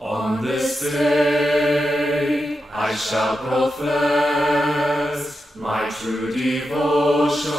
On this day I shall profess my true devotion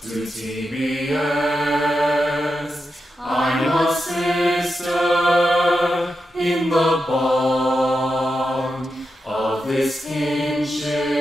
to TBS. I'm a sister in the bond of this kinship.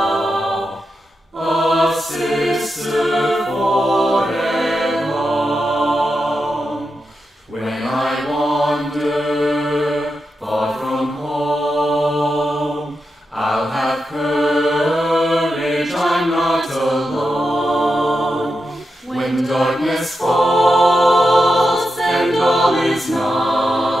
Darkness falls and all is night,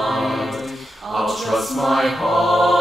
trust my heart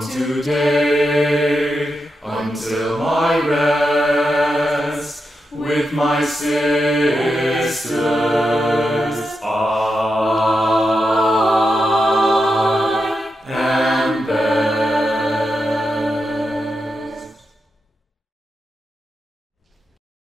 from today until my rest, with my sisters